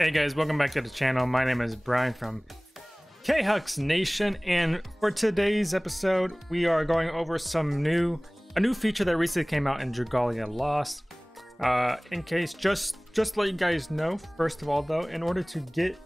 Hey guys, welcome back to the channel. My name is Brian from Khux Nation, and for today's episode, we are going over some new, a new feature that recently came out in Dragalia Lost. Uh, in case, just just let you guys know, first of all though, in order to get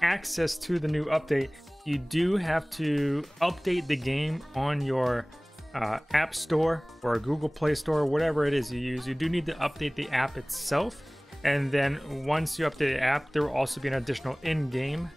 access to the new update, you do have to update the game on your uh, App Store or Google Play Store, whatever it is you use. You do need to update the app itself and then once you update the app, there will also be an additional in-game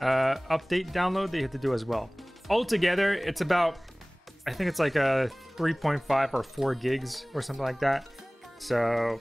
uh, update download that you have to do as well. Altogether, it's about, I think it's like a 3.5 or 4 gigs or something like that. So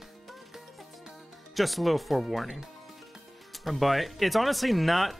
just a little forewarning. But it's honestly not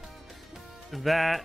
that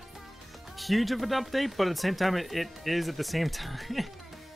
huge of an update, but at the same time, it, it is at the same time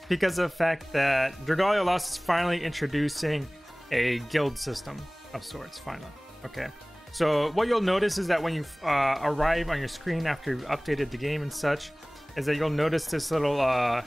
because of the fact that Dragalia Lost is finally introducing a guild system of sorts, finally. Okay. So what you'll notice is that when you uh, arrive on your screen after you've updated the game and such, is that you'll notice this little uh,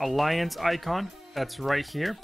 alliance icon that's right here.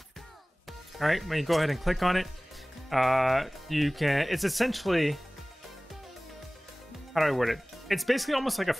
All right, when you go ahead and click on it, uh, you can, it's essentially, how do I word it? It's basically almost like a,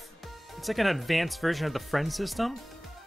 it's like an advanced version of the friend system.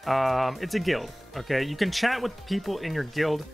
Um, it's a guild, okay? You can chat with people in your guild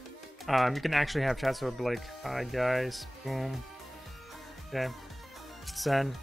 um, you can actually have chats with like, hi guys, boom. Okay. Send.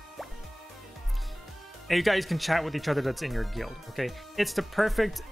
And you guys can chat with each other that's in your guild, okay? It's the perfect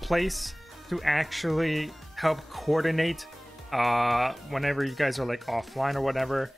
place to actually help coordinate uh, whenever you guys are like offline or whatever.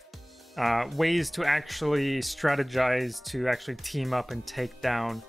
Uh, ways to actually strategize to actually team up and take down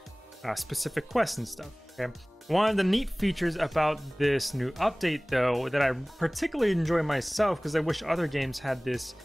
uh, specific quests and stuff, okay? One of the neat features about this new update, though, that I particularly enjoy myself because I wish other games had this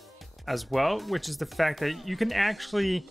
as well, which is the fact that you can actually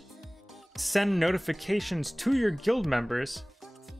send notifications to your guild members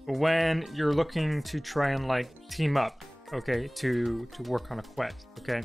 when you're looking to try and like team up, okay, to to work on a quest, okay?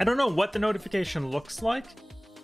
I don't know what the notification looks like,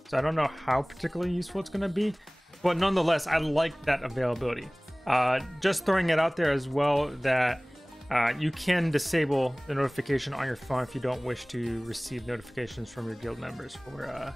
so I don't know how particularly useful it's going to be, but nonetheless, I like that availability. Uh, just throwing it out there as well that uh, you can disable the notification on your phone if you don't wish to receive notifications from your guild members for uh,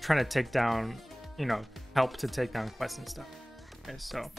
trying to take down, you know, help to take down quests and stuff. Okay, so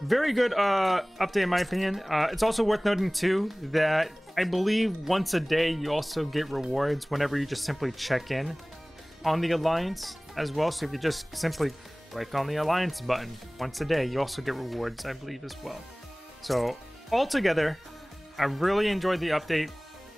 very good uh, update in my opinion. Uh, it's also worth noting too that I believe once a day you also get rewards whenever you just simply check in on the alliance as well. So if you just simply click on the alliance button once a day. You also get rewards, I believe, as well. So altogether, I really enjoyed the update.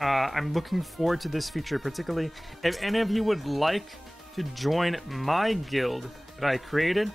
Uh, I'm looking forward to this feature, particularly if any of you would like to join my guild that I created.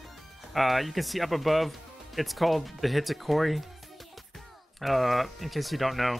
Uh, you can see up above, it's called the Hitokiri. Uh, in case you don't know,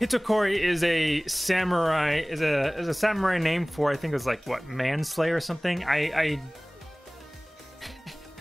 Hitokiri is a samurai is a is a samurai name for I think it was like what manslayer or something. I I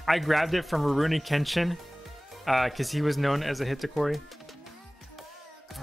I grabbed it from Rurouni Kenshin because uh, he was known as a Hitokiri.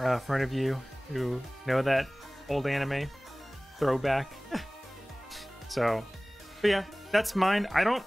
Uh, for any of you who know that old anime throwback. so, but yeah, that's mine. I don't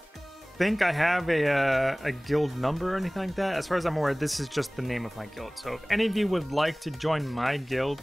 think I have a, uh, a guild number or anything like that. As far as I'm aware, this is just the name of my guild. So if any of you would like to join my guild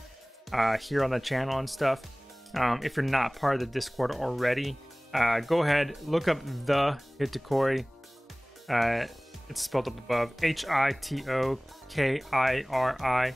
uh, here on the channel and stuff, um, if you're not part of the Discord already, uh, go ahead, look up the Hitokiri uh, it's spelled up above H I T O K I R I.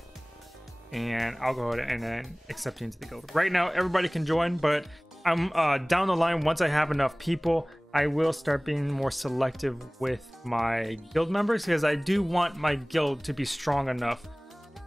And I'll go ahead and then accept you into the guild. Right now, everybody can join, but I'm uh, down the line. Once I have enough people, I will start being more selective with my guild members because I do want my guild to be strong enough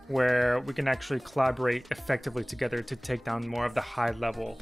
where we can actually collaborate effectively together to take down more of the high level,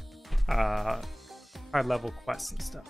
uh, high level quests and stuff.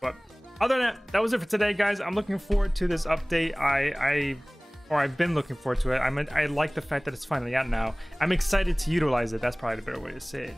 But other than that, that was it for today, guys. I'm looking forward to this update. I, I or I've been looking forward to it. I I like the fact that it's finally out now. I'm excited to utilize it. That's probably the better way to say it.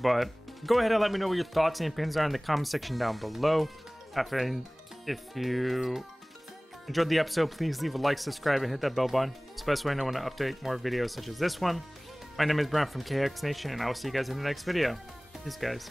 But go ahead and let me know what your thoughts and opinions are in the comment section down below. If you enjoyed the episode, please leave a like, subscribe, and hit that bell button. It's the best way I know when to update more videos such as this one. My name is Brian from Khux Nation, and I will see you guys in the next video. Peace, guys.